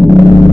you